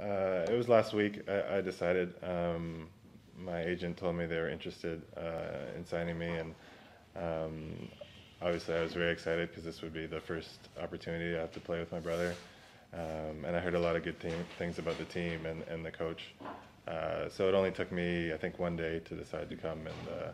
Uh, it was last week. I, I decided. Um, my agent told me they were interested uh, in signing me, and um, obviously I was very excited because this would be the first opportunity I have to play with my brother. Um, and I heard a lot of good team, things about the team and, and the coach. Uh, so it only took me, I think, one day to decide to come, and uh,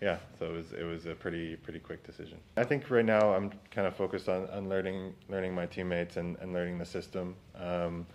yeah, so it was it was a pretty pretty quick decision. I think right now I'm kind of focused on, on learning learning my teammates and, and learning the system. Um,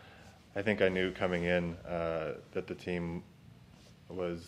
I think I knew coming in uh, that the team was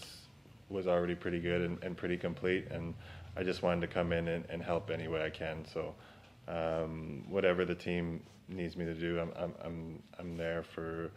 was already pretty good and, and, pretty complete, and I just wanted to come in and, and help any way I can. So um, whatever the team needs me to do, I'm I'm I'm, I'm there for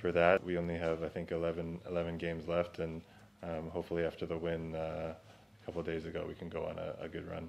for that. We only have I think 11, 11 games left, and um, hopefully after the win uh, a couple of days ago, we can go on a, a good run.